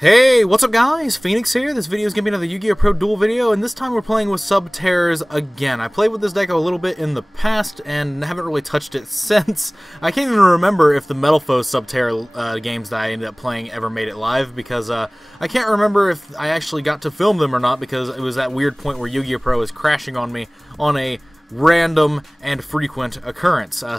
Hey, what's up guys? Phoenix here. This video is going to be another Yu-Gi-Oh! Pro Duel video, and this time we're playing with Subterrors again. I played with this deck a little bit in the past, and haven't really touched it since. I can't even remember if the Metal Foe Subterror uh, games that I ended up playing ever made it live, because uh, I can't remember if I actually got to film them or not, because it was that weird point where Yu-Gi-Oh! Pro is crashing on me on a random and frequent occurrence. Uh,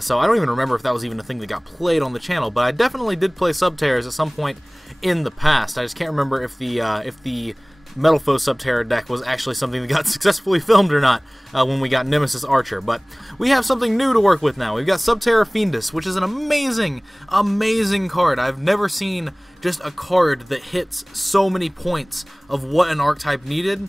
so I don't even remember if that was even a thing that got played on the channel, but I definitely did play Subterrors at some point in the past. I just can't remember if the uh, if the Metal Foe Subterror deck was actually something that got successfully filmed or not uh, when we got Nemesis Archer. But we have something new to work with now. We've got Subterror Fiendess, which is an amazing, amazing card. I've never seen just a card that hits so many points of what an archetype needed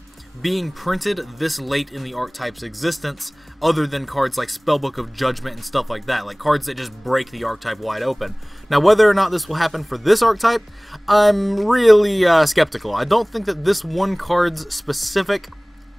being printed this late in the archetype's existence, other than cards like Spellbook of Judgment and stuff like that, like cards that just break the archetype wide open. Now, whether or not this will happen for this archetype, I'm really uh, skeptical. I don't think that this one card's specific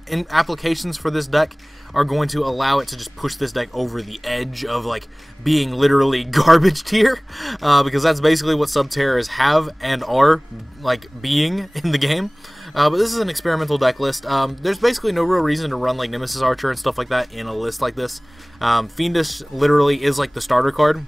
in applications for this deck are going to allow it to just push this deck over the edge of like being literally garbage tier uh, because that's basically what Subterrors have and are like being in the game. Uh, but this is an experimental deck list. Um, there's basically no real reason to run like Nemesis Archer and stuff like that in a list like this. Um, Fiendess literally is like the starter card.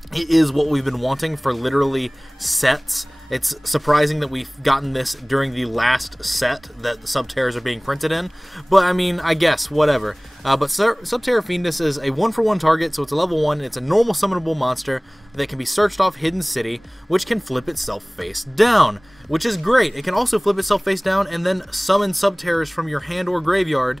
It is what we've been wanting for literally sets it's surprising that we've gotten this during the last set that the Subterrors are being printed in, but I mean, I guess, whatever. Uh, but Subterror Fiendess is a one-for-one -one target, so it's a level 1, it's a normal summonable monster that can be searched off Hidden City, which can flip itself face down, which is great. It can also flip itself face down and then summon Subterrors from your hand or graveyard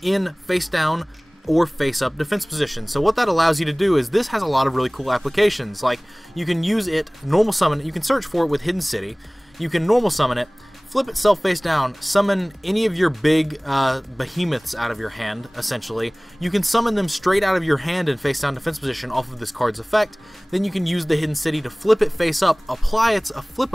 in face down or face up defense position. So what that allows you to do is this has a lot of really cool applications. Like you can use it normal summon, you can search for it with Hidden City, you can normal summon it, flip itself face down, summon any of your big uh, behemoths out of your hand, essentially. You can summon them straight out of your hand in face down defense position off of this card's effect. Then you can use the Hidden City to flip it face up, apply its a flip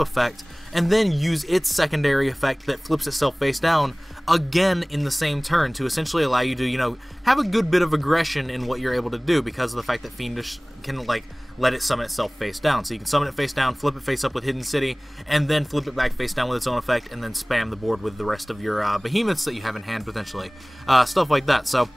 effect, and then use its secondary effect that flips itself face down again in the same turn to essentially allow you to, you know, have a good bit of aggression in what you're able to do because of the fact that Fiendess can, like, let it summon itself face down. So you can summon it face down, flip it face up with Hidden City, and then flip it back face down with its own effect, and then spam the board with the rest of your uh, behemoths that you have in hand potentially. Uh, stuff like that. So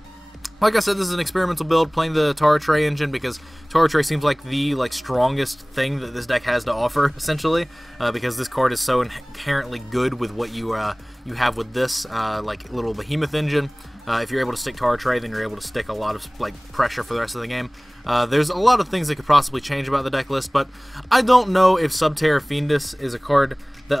like I said, this is an experimental build playing the Tara Tray engine because Tara Tray seems like the like strongest thing that this deck has to offer, essentially, uh, because this card is so inherently good with what you uh, you have with this uh, like little behemoth engine. Uh, if you're able to stick Tara Tray, then you're able to stick a lot of like pressure for the rest of the game. Uh, there's a lot of things that could possibly change about the deck list, but I don't know if Subterror Fiendess is a card that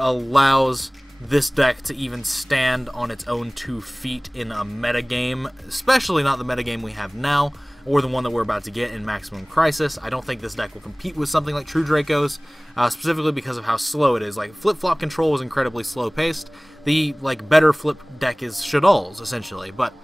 allows this deck to even stand on its own two feet in a metagame, especially not the metagame we have now, or the one that we're about to get in Maximum Crisis. I don't think this deck will compete with something like True Dracos, uh, specifically because of how slow it is. Like, flip-flop control is incredibly slow-paced. The, like, better flip deck is Shaddolls, essentially, but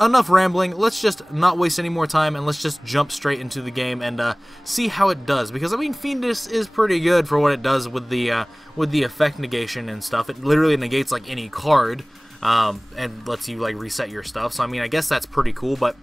enough rambling. Let's just not waste any more time and let's just jump straight into the game and uh, see how it does. Because I mean, Fiendess is pretty good for what it does with the uh, with the effect negation and stuff. It literally negates like any card um, and lets you like reset your stuff. So I mean, I guess that's pretty cool. But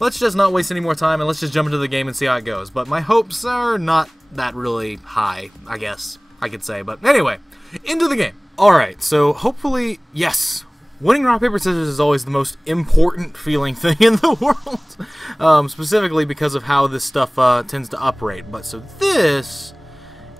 let's just not waste any more time and let's just jump into the game and see how it goes. But my hopes are not that really high. I guess I could say. But anyway, into the game. Alright, so hopefully, yes, winning rock paper scissors is always the most important feeling thing in the world um, specifically because of how this stuff uh, tends to operate. But so this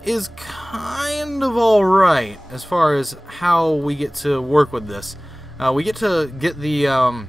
is kind of alright as far as how we get to work with this. Uh, we get to get the um,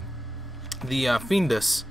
the uh, Fiendess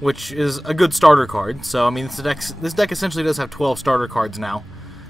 which is a good starter card. So I mean this deck, this deck essentially does have 12 starter cards now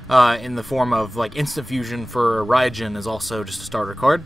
uh, in the form of like instant fusion for Raijin is also just a starter card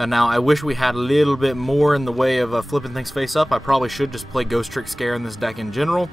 uh, now, I wish we had a little bit more in the way of uh, flipping things face up. I probably should just play Ghostrick Scare in this deck in general.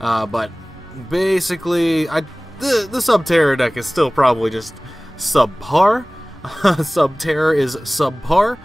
Uh, but basically, I the, the Subterror deck is still probably just subpar. Subterror is subpar,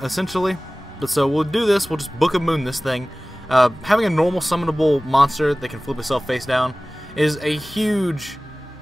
essentially. But so we'll do this. We'll just Book a Moon this thing. Uh, having a normal summonable monster that can flip itself face down is a huge,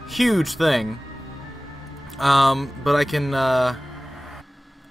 huge thing. Um, but I can...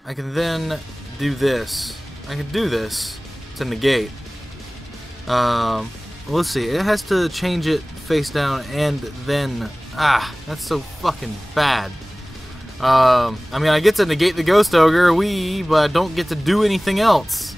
I can then do this. I can do this to negate. Um, let's see. It has to change it face down and then... Ah, that's so fucking bad. Um, I mean, I get to negate the Ghost Ogre, we, but I don't get to do anything else.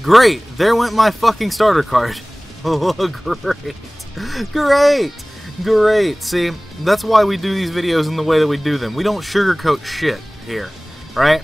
Great, there went my fucking starter card. Oh, great. Great! Great! See, that's why we do these videos in the way that we do them. We don't sugarcoat shit here, right?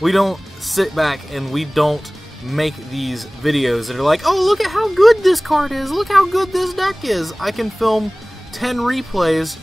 We don't sit back and we don't make these videos that are like, oh, look at how good this card is, look how good this deck is. I can film 10 replays,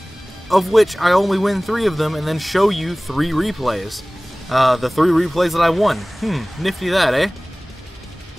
of which I only win 3 of them, and then show you 3 replays. Uh, the 3 replays that I won. Hmm, nifty that, eh?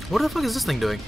What the fuck is this thing doing?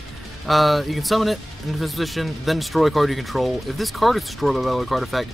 Uh, you can summon it into position, then destroy a card you control. If this card is destroyed by battle card effect,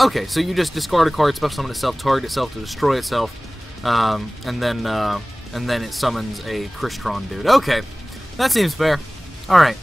okay, so you just discard a card, special summon itself, target itself to destroy itself, um, and then uh, and then it summons a Crystron dude. Okay, that seems fair. All right.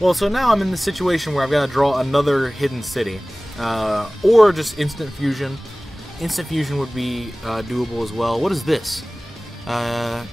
Well, so now I'm in the situation where I've got to draw another hidden city, uh, or just instant fusion. Instant fusion would be uh, doable as well. What is this? Uh,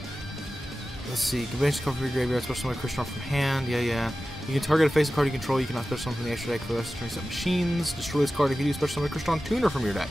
Let's see. The card from your graveyard, special summon Crystron from hand. Yeah, yeah. You can target a face card you control. You cannot special summon from the extra deck for the rest of turn set machines. Destroy this card if you do special summon Crystron Tuner from your deck.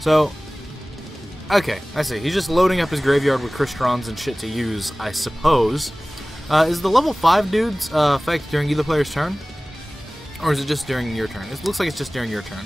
So, okay, I see. He's just loading up his graveyard with Crystrons and shit to use, I suppose. Uh, is the level 5 dude's uh, effect during either player's turn? Or is it just during your turn? It looks like it's just during your turn.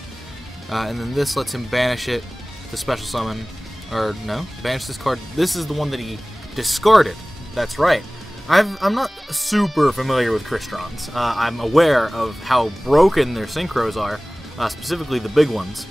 Uh, and then this lets him banish it to special summon. Or, no, banish this card. This is the one that he discarded that's right. i am not super familiar with Crystrons. Uh, I'm aware of how broken their synchros are, uh, specifically the big ones.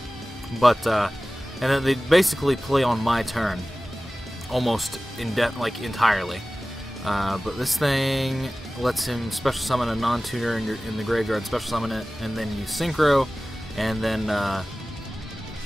But, uh, and then they basically play on my turn, almost in depth, like entirely. Uh, but this thing lets him special summon a non-tuner in, in, the graveyard, special summon it, and then use synchro, and then uh,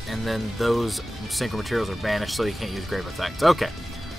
and then those synchro materials are banished, so you can't use grave effects. Okay,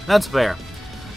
that's fair.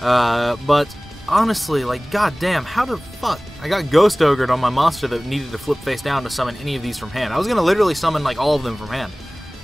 Uh, but honestly, like, goddamn, how the fuck? I got Ghost Ogred on my monster that needed to flip face down to summon any of these from hand. I was gonna literally summon like all of them from hand,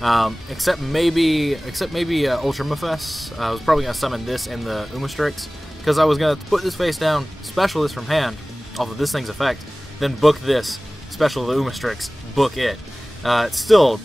um, except maybe, except maybe uh, Ultramafus. I was probably gonna summon this and the Umastryx because I was gonna put this face down, special this from hand, off of this thing's effect, then book this, special the Umastryx, book it. Uh, it's still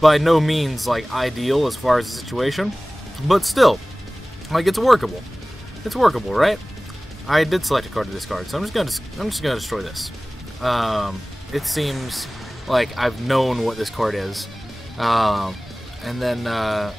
by no means like ideal as far as the situation, but still, like it's workable. It's workable, right? I did select a card to discard, so I'm just gonna I'm just gonna destroy this. Um, it seems like I've known what this card is. Um, and then uh,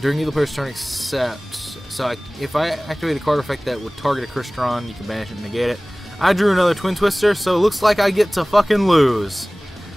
during either player's turn, except so I, if I activate a card effect that would target a Crystron, you can banish it and negate it. I drew another Twin Twister, so it looks like I get to fucking lose.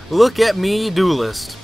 Look at me, duelist.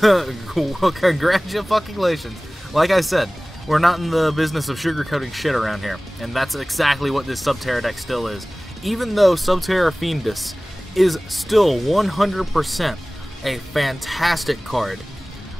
congratulations. Like I said, we're not in the business of sugarcoating shit around here, and that's exactly what this Subterror deck still is. Even though Subterror Fiendess is still 100% a fantastic card,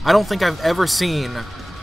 I don't think I've ever seen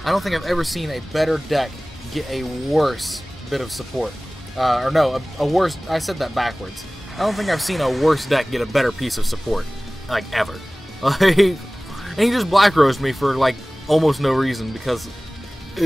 I don't think I've ever seen a better deck get a worse bit of support. Uh, or no, a, a worse I said that backwards. I don't think I've seen a worse deck get a better piece of support. Like ever. And he just black rose me for like almost no reason because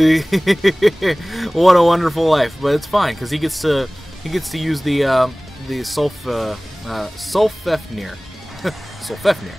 what a wonderful life, but it's fine because he gets to he gets to use the um, the sulf uh, uh, sulfefnir, sulfefnir.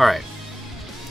All right,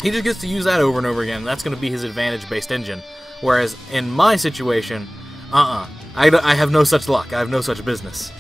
he just gets to use that over and over again. That's going to be his advantage-based engine. Whereas in my situation, uh-uh, I, I have no such luck. I have no such business.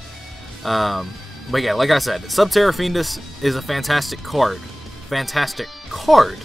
Um, but yeah, like I said, Subterror Fiendess is a fantastic card. Fantastic card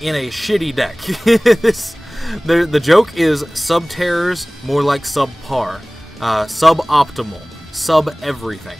in a shitty deck. this the, the joke is sub-terrors more like subpar, uh, suboptimal, sub everything.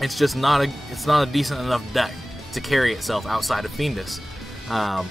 It's just not a it's not a decent enough deck to carry itself outside of Fiendess. Um,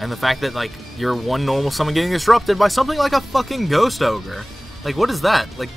and the fact that like your one normal summon getting disrupted by something like a fucking Ghost Ogre, like what is that? Like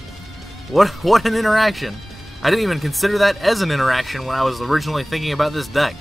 what what an interaction! I didn't even consider that as an interaction when I was originally thinking about this deck.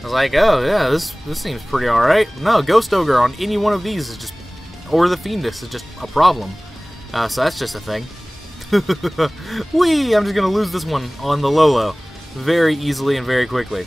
I was like, oh yeah, this this seems pretty alright. No, Ghost Ogre on any one of these is just, or the Fiendess is just a problem. Uh, so that's just a thing. Wee! I'm just gonna lose this one on the Lolo. Very easily and very quickly.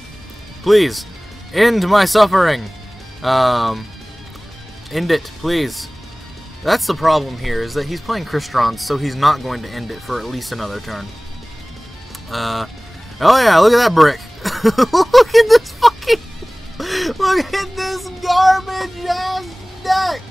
Please, end my suffering! Um, end it, please. That's the problem here, is that he's playing Crystron, so he's not going to end it for at least another turn. Uh, oh yeah, look at that brick. look at this fucking... Look at this garbage ass deck!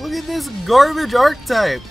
Look at this garbage archetype.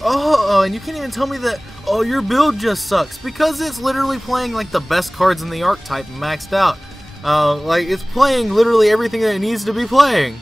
Oh, and you can't even tell me that, oh, your build just sucks. Because it's literally playing like the best cards in the archetype maxed out. Uh, like, it's playing literally everything that it needs to be playing.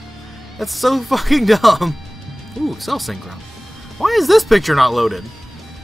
That's so fucking dumb. Ooh, cell synchro. Why is this picture not loaded?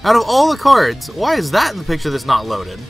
Out of all the cards, why is that the picture that's not loaded?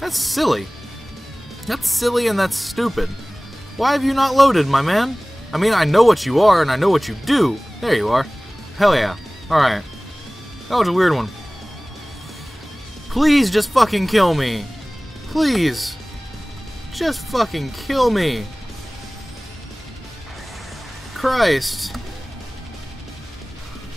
That's silly. That's silly and that's stupid. Why have you not loaded, my man? I mean, I know what you are and I know what you do. There you are. Hell yeah. Alright. That was a weird one. Please just fucking kill me. Please. Just fucking kill me. Christ.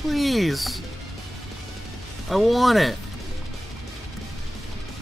Please. I want it.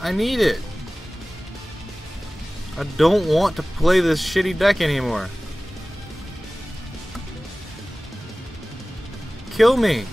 I need it. I don't want to play this shitty deck anymore. Kill me.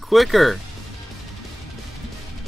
Quicker.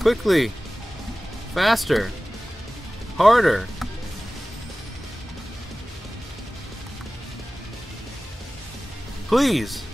Quickly. Faster. Harder. Please.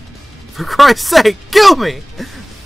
For Christ's sake, kill me!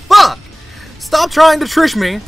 Fuck! Stop trying to trish me.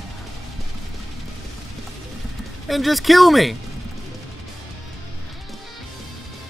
And just kill me.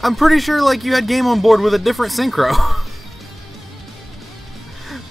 I'm pretty sure like you had game on board with a different synchro.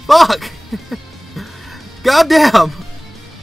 Fuck! Goddamn!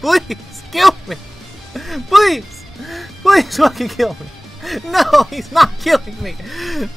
Please, kill me! Please! Please fucking kill me! No, he's not killing me!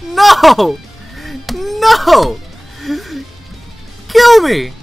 No! No! Kill me!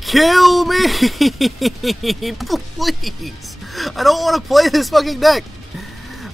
Kill me! Please! I don't want to play this fucking deck!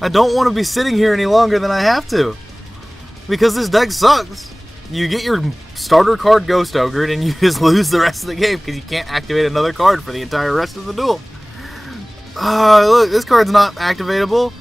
I don't want to be sitting here any longer than I have to. Because this deck sucks. You get your starter card Ghost Ogre and you just lose the rest of the game because you can't activate another card for the entire rest of the duel. Uh, look, this card's not activatable.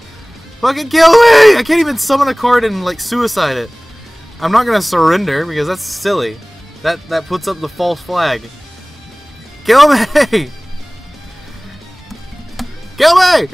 Fucking kill me! I can't even summon a card and like suicide it. I'm not gonna surrender because that's silly. That that puts up the false flag. Kill me! Kill me!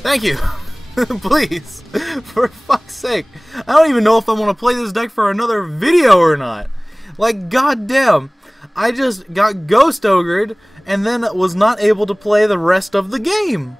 Thank you. Please. For fuck's sake. I don't even know if I want to play this deck for another video or not. Like, goddamn. I just got Ghost Ogred and then was not able to play the rest of the game.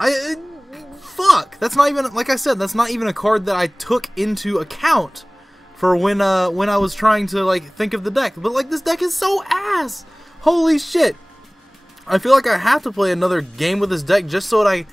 I fuck. That's not even like I said. That's not even a card that I took into account for when uh when I was trying to like think of the deck. But like this deck is so ass. Holy shit. I feel like I have to play another game with this deck just so that I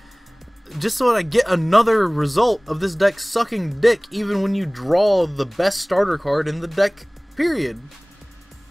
just so I get another result of this deck sucking dick even when you draw the best starter card in the deck period.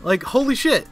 Like holy shit.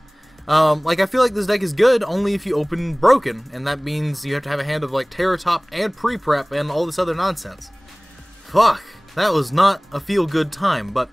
Um, like, I feel like this deck is good only if you open Broken, and that means you have to have a hand of, like, Terror Top and Pre-Prep and all this other nonsense. Fuck, that was not a feel-good time, but...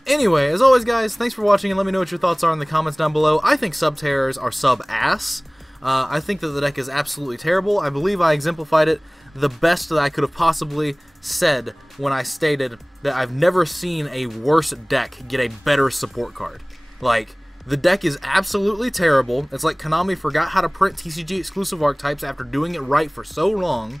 Anyway, as always, guys, thanks for watching, and let me know what your thoughts are in the comments down below. I think Sub-Terrors are sub-ass. Uh, I think that the deck is absolutely terrible. I believe I exemplified it the best that I could have possibly said when I stated that I've never seen a worse deck get a better support card. Like, the deck is absolutely terrible. It's like Konami forgot how to print TCG exclusive archetypes after doing it right for so long,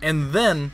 and then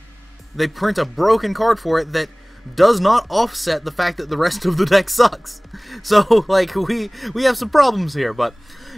they print a broken card for it that does not offset the fact that the rest of the deck sucks. So, like, we, we have some problems here, but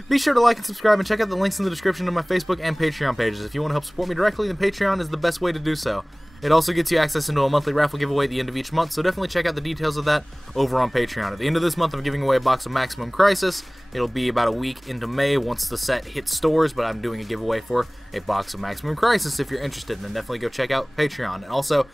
be sure to like and subscribe and check out the links in the description to my Facebook and Patreon pages. If you want to help support me directly, then Patreon is the best way to do so. It also gets you access into a monthly raffle giveaway at the end of each month, so definitely check out the details of that over on Patreon. At the end of this month, I'm giving away a box of Maximum Crisis. It'll be about a week into May once the set hits stores, but I'm doing a giveaway for a box of Maximum Crisis if you're interested, then definitely go check out Patreon. And also,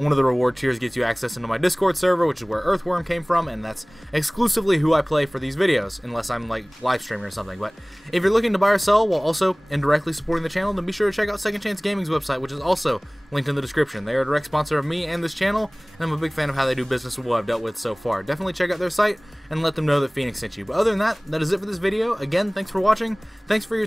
one of the reward tiers gets you access into my Discord server, which is where Earthworm came from, and that's exclusively who I play for these videos, unless I'm like live streaming or something. But if you're looking to buy or sell while also indirectly supporting the channel, then be sure to check out Second Chance Gaming's website, which is also linked in the description. They are a direct sponsor of me and this channel, and I'm a big fan of how they do business with what I've dealt with so far. Definitely check out their site and let them know that Phoenix sent you. But other than that, that is it for this video. Again, thanks for watching, thanks for your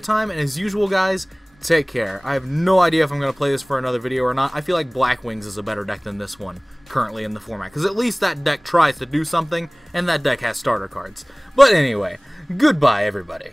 time, and as usual, guys, take care. I have no idea if I'm going to play this for another video or not. I feel like Black Wings is a better deck than this one currently in the format, because at least that deck tries to do something, and that deck has starter cards. But anyway, goodbye everybody.